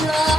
Love.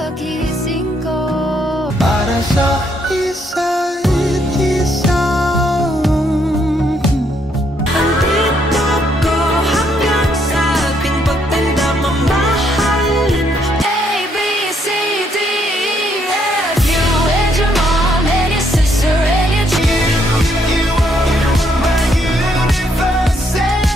lucky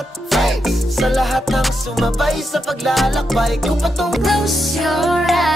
at fakes Sa lahat ng sumabay sa paglalakbay Kung patong Close your eyes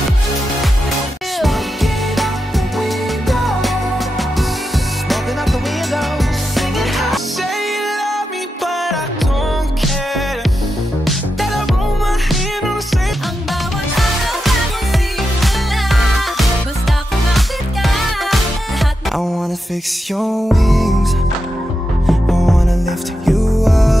wanna fix your wings. I wanna lift you up.